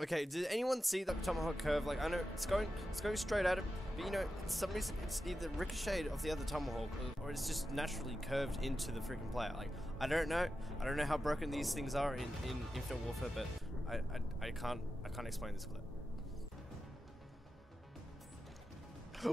Okay, did anyone see that tomahawk curve? Like, I know it's going, it's going straight at it, but you know, it's some reason it's either ricocheted off the other tomahawk, or, or it's just naturally curved into the freaking player. Like, I don't know, I don't know how broken these things are in, in Infinite Warfare, but I, I, I can't, I can't explain this clip.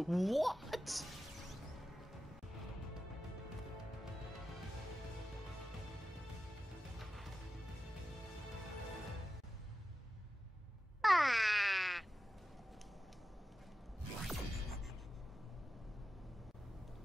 What?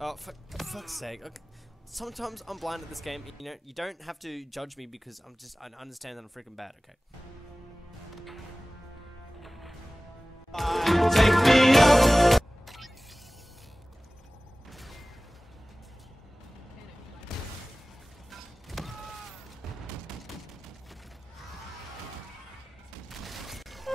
Oh, for, fuck's sake. Okay. Sometimes I'm blind at this game. You know, you don't have to judge me because I'm just, I understand that I'm freaking bad, okay?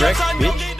Wrecked, bitch.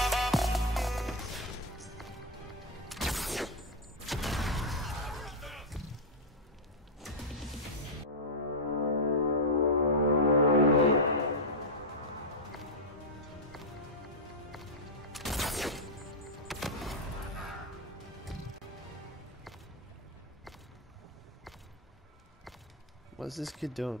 What's this kid doing?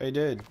Hey, dude.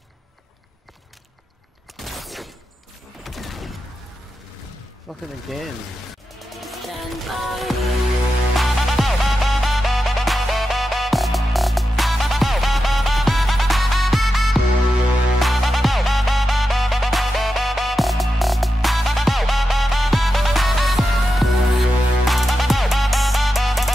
Fucking again. Stand by.